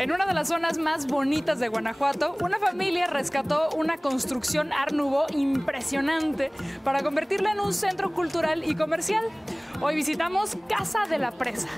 En una de las zonas más bonitas de Guanajuato, una familia rescató una construcción Art Nouveau impresionante para convertirla en un centro cultural y comercial. Hoy visitamos Casa de la Presa.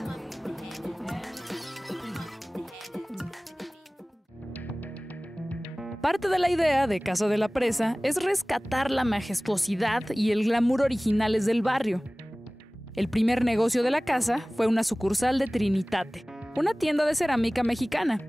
Parte de la idea de Casa de la Presa es rescatar la majestuosidad y el glamour originales del barrio. El primer negocio de la casa fue una sucursal de Trinitate, una tienda de cerámica mexicana.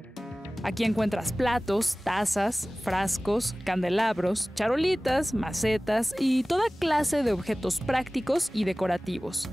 Aquí encuentras platos, tazas, frascos, candelabros, charolitas, macetas y toda clase de objetos prácticos y decorativos.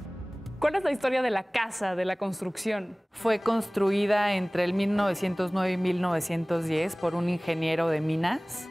¿Cuál es la historia de la casa, de la construcción? Fue construida entre el 1909 y 1910 por un ingeniero de minas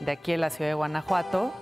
de aquí en la ciudad de Guanajuato.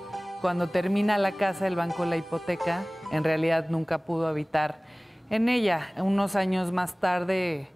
Cuando termina la casa, el banco la hipoteca, en realidad nunca pudo habitar en ella. Unos años más tarde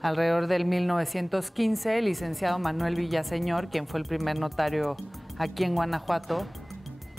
Alrededor del 1915, el licenciado Manuel Villaseñor, quien fue el primer notario aquí en Guanajuato,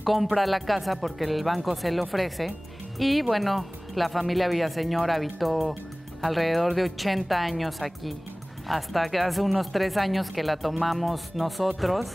compra la casa porque el banco se le ofrece y bueno, la familia Villaseñor habitó alrededor de 80 años aquí, hasta que hace unos tres años que la tomamos nosotros,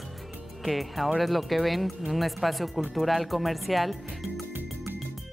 que ahora es lo que ven, un espacio cultural comercial.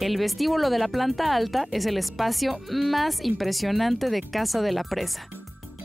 El vestíbulo de la planta alta es el espacio más impresionante de Casa de la Presa.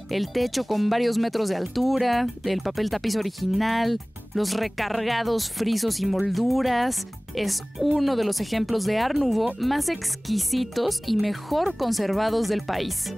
El techo con varios metros de altura, el papel tapiz original, los recargados frisos y molduras, es uno de los ejemplos de Art más exquisitos y mejor conservados del país.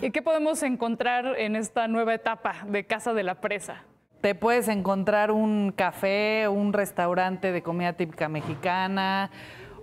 ¿Y qué podemos encontrar en esta nueva etapa de Casa de la Presa? Te puedes encontrar un café, un restaurante de comida típica mexicana,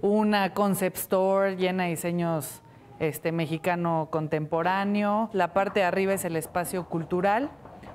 una concept store llena de diseños este, mexicano contemporáneo. La parte de arriba es el espacio cultural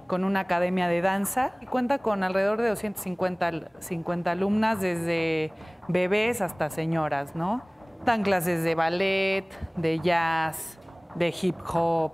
con una academia de danza. Y cuenta con alrededor de 250 50 alumnas, desde bebés hasta señoras, ¿no? Dan clases de ballet, de jazz, de hip hop,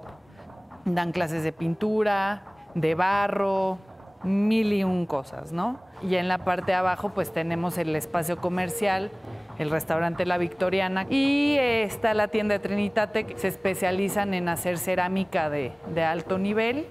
dan clases de pintura, de barro, mil y un cosas, ¿no? Y en la parte de abajo pues tenemos el espacio comercial, el restaurante La Victoriana y está la tienda Trinitate que se especializan en hacer cerámica de, de alto nivel.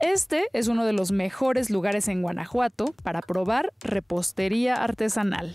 Este es uno de los mejores lugares en Guanajuato para probar repostería artesanal.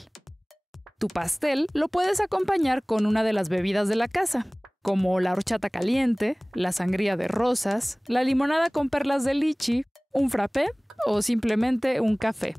Tu pastel lo puedes acompañar con una de las bebidas de la casa, como la horchata caliente, la sangría de rosas, la limonada con perlas de lichi, un frappé o simplemente un café.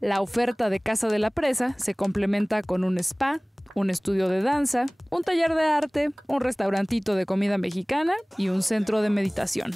La oferta de Casa de la Presa se complementa con un spa, un estudio de danza, un taller de arte, un restaurantito de comida mexicana y un centro de meditación.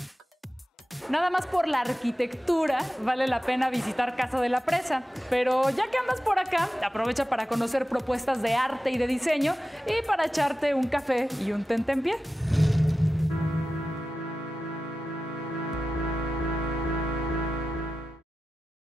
Nada más por la arquitectura vale la pena visitar Casa de la Presa, pero ya que andas por acá, aprovecha para conocer propuestas de arte y de diseño y para echarte un café y un tente en pie.